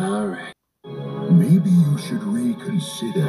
All right. Maybe you should reconsider.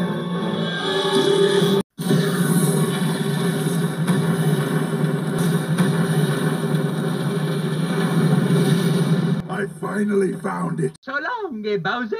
I finally found it. So long, eh, Bowser.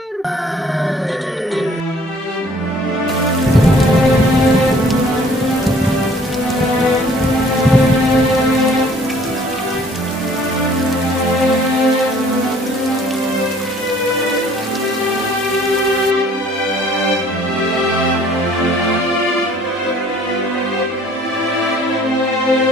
Thank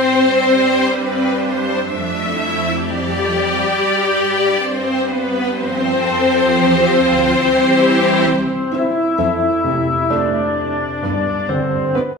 you.